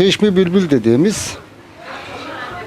Çeşmi Bülbül dediğimiz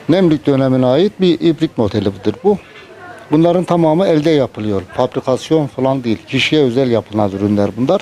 Nemlik dönemine ait bir ibrik modelidir bu. Bunların tamamı elde yapılıyor. Fabrikasyon falan değil. Kişiye özel yapılan ürünler bunlar.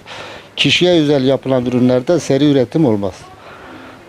Kişiye özel yapılan ürünlerde seri üretim olmaz.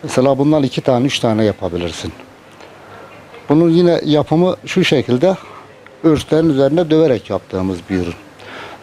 Mesela bundan iki tane, üç tane yapabilirsin. Bunun yine yapımı şu şekilde örtlerin üzerine döverek yaptığımız bir ürün.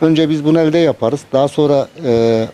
Önce biz bunu elde yaparız. Daha sonra e,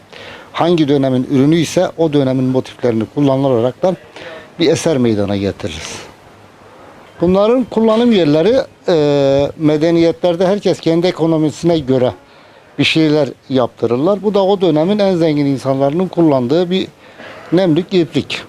hangi dönemin ürünü ise o dönemin motiflerini kullanılaraktan bir eser meydana getiririz. Bunların kullanım yerleri e, medeniyetlerde herkes kendi ekonomisine göre bir şeyler yaptırırlar. Bu da o dönemin en zengin insanların kullandığı bir nemlik iplik.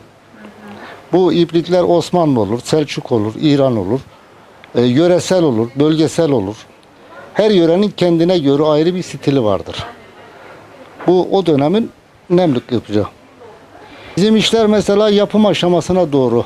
Bu iplikler Osmanlı olur, Selçuk olur, İran olur, e, yöresel olur, bölgesel olur. Her yörenin kendine göre ayrı bir stili vardır. Bu o dönemin nemlik ipliği. Bizim işler mesela yapım aşamasına doğru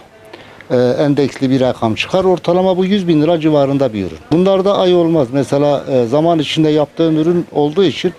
e, endeksli bir rakam çıkar. Ortalama bu 100 bin lira civarında bir ürün. Bunlarda ay olmaz. Mesela e, zaman içinde yaptığın ürün olduğu için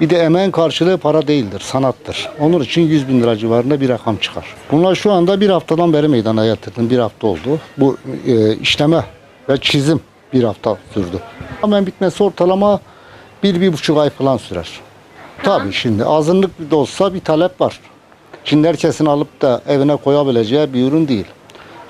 bir de emeğin karşılığı para değildir, sanattır. Onun için 100 bin lira civarında bir rakam çıkar. Bunlar şu anda bir haftadan beri meydana getirdim. Bir hafta oldu. Bu e, işleme ve çizim bir hafta sürdü. Hemen bitmesi ortalama bir, bir buçuk ay falan sürer. Tabii şimdi azınlık da olsa bir talep var. Şimdi herkesin alıp da evine koyabileceği bir ürün değil.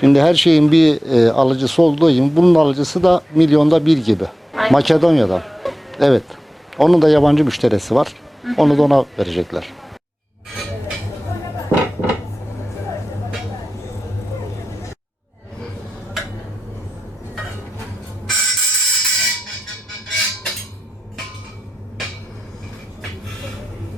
Şimdi her şeyin bir e, alıcısı olduğu için bunun alıcısı da milyonda bir gibi. Makedonya'dan. Evet. Onun da yabancı müşterisi var. Onu da ona verecekler.